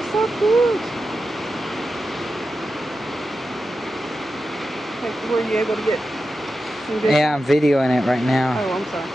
so cute. Like, were you able to get some good? Yeah, I'm videoing it right now. Oh, I'm sorry.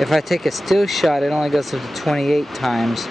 If I take a still shot, it only goes up to 28 times,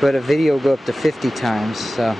but a video will go up to 50 times. So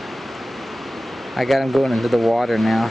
I got them going into the water now.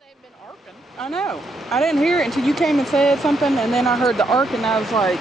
They've been arcing. I know. I didn't hear it until you came and said something, and then I heard the arc, and I was like,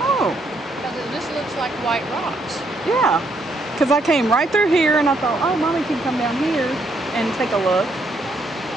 oh, Because it just looks like white rocks. yeah. Because I came right through here, and I thought, oh, mommy can come down here and take a look,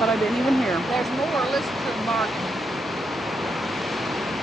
but I didn't even hear. There's more. Listen to.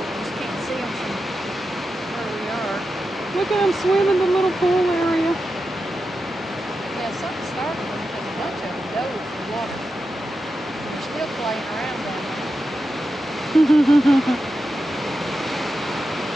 You just can't see them from where we are. Look at them swimming the little pool area. Yeah, something started them because a bunch of them dove water. And they're still playing around down there. I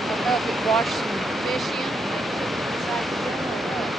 don't know if it washed some fish in and they took it inside the room or what.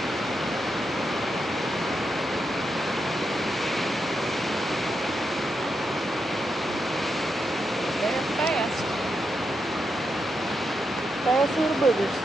They're fast. Fast little boogers.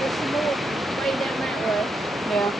There's some more way down that way. Yeah.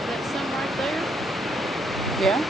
Is that some right there? Yeah.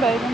They're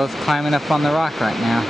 Both climbing up on the rock right now.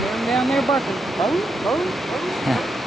Going down there barking. Oh, oh, oh.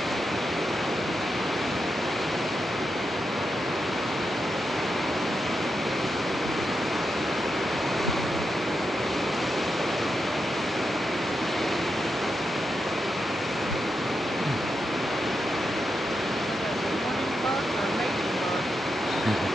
Bark?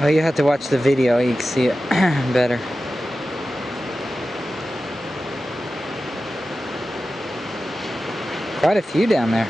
Well, you have to watch the video. You can see it better. Quite a few down there.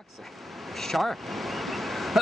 Are sharp.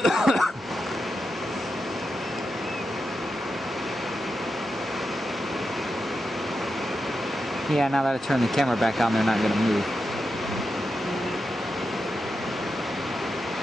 yeah, now that I turn the camera back on, they're not going to move.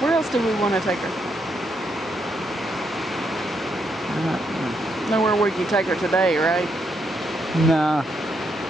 Where else do we want to take her? Uh, Nowhere we can take her today, right? no.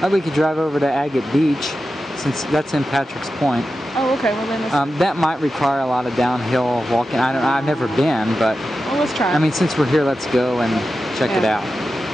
Uh, we could drive over to Agate Beach, since that's in Patrick's Point. Oh, okay. Well then, Um, that might require a lot of downhill walking. I don't. I've never been, but well, let's try. I mean, since we're here, let's go and check it out.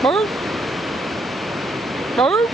Boo! Boo!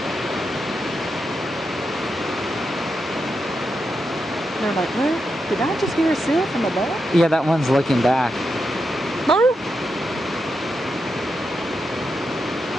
They're like, well, did I just hear a seal from the above? Yeah, that one's looking back. Boo!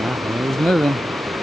Oh, he's moving.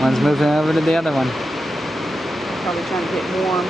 One's moving over to the other one. Probably trying to get warm.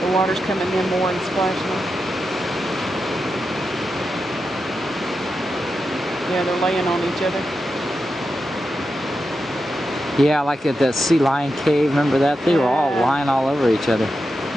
The water's coming in more and splashing. Yeah, they're laying on each other. Yeah, like at the Sea Lion Cave. Remember that? They were all lying all over each other.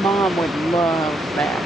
Mom would love that.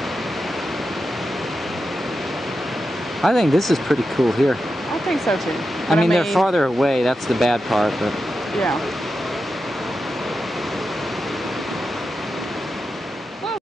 I think this is pretty cool here. I think so too. I But mean, they're farther away. That's the bad part, but Yeah.